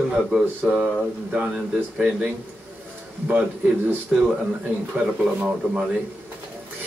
restoration that was uh, done in this painting, but it is still an incredible amount of money.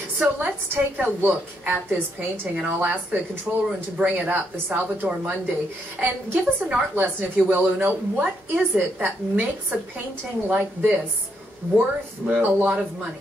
So let's take a look at this painting, and I'll ask the control room to bring it up, the Salvator Mundi, and give us an art lesson, if you will, Uno. What is it that makes a painting like this worth Well- a lot of money?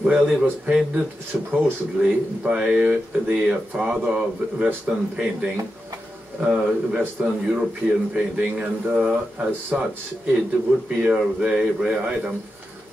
Well, it was painted supposedly by the father of Western painting, Western European painting, and uh, as such, it would be a very rare item.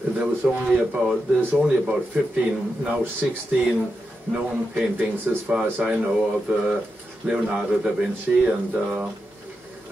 There was only about there's only about 15 now 16 known paintings, as far as I know, of uh, Leonardo da Vinci, and uh,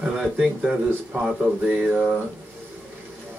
and I think that is part of the. Uh,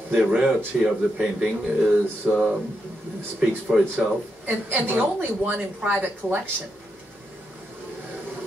the rarity of the painting is um, speaks for itself. And, and the only one in private collection.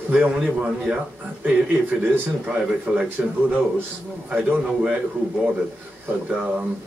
The only one, yeah. If it is in private collection, who knows? I don't know where who bought it, but um,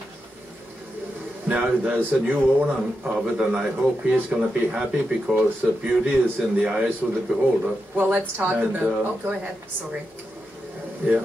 now there's a new owner of it, and I hope he's going to be happy because the beauty is in the eyes of the beholder. Well, let's talk And, about. uh, oh, go ahead. Sorry. Yeah.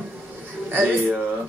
Uh, The, uh,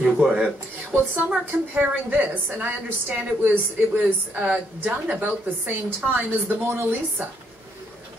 you go ahead. Well, some are comparing this, and I understand it was it was uh, done about the same time as the Mona Lisa.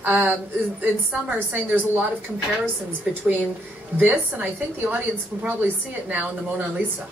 Um, and some are saying there's a lot of comparisons between this, and I think the audience can probably see it now in the Mona Lisa.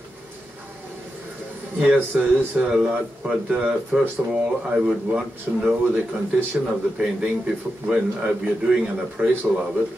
Yes, there is a lot, but uh, first of all, I would want to know the condition of the painting before, when uh, we are doing an appraisal of it.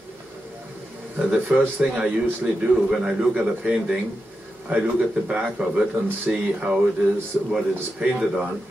Uh, the first thing I usually do when I look at a painting, I look at the back of it and see how it is, what it is painted on.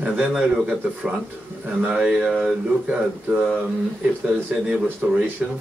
And then I look at the front and I uh, look at um, if there is any restoration.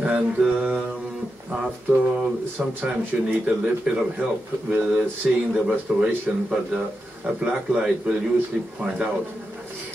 And um, after, sometimes you need a little bit of help with uh, seeing the restoration, but uh, a black light will usually point out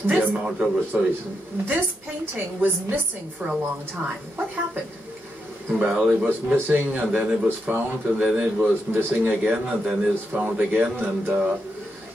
the This amount of restoration. this painting was missing for a long time. What happened? Well, it was missing, and then it was found, and then it was missing again, and then it's found again, and uh,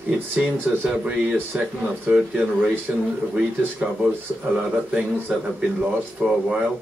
it seems as every second or third generation rediscovers a lot of things that have been lost for a while.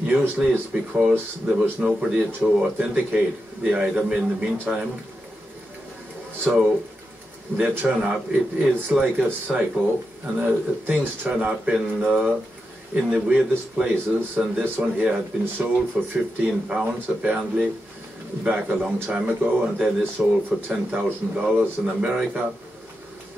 Usually it's because there was nobody to authenticate the item in the meantime. So they turn up. It, it's like a cycle, and uh, things turn up in uh, in the weirdest places. And this one here had been sold for 15 pounds apparently back a long time ago, and then it sold for ten thousand dollars in America,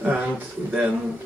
and then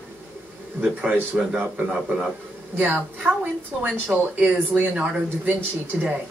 the price went up and up and up. Yeah. How influential is Leonardo da Vinci today?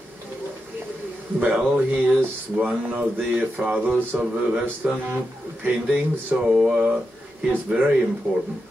Well, he is one of the fathers of Western painting, so uh, he is very important.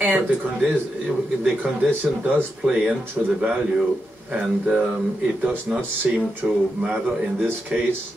And but the, condi- the condition does play into the value, and um, it does not seem to matter in this case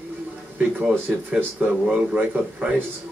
because it fits the world record price.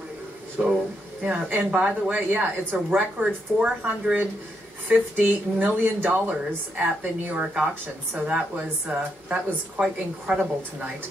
So, Yeah, and by the way, yeah, it's a record four hundred fifty million dollars at the New York auction. So that was uh, that was quite incredible tonight.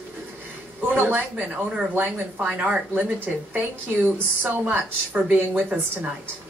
Uno Yes. Langmann, owner of Langmann Fine Art Limited, thank you so much for being with us tonight.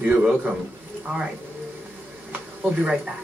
you're welcome. All right, we'll be right back.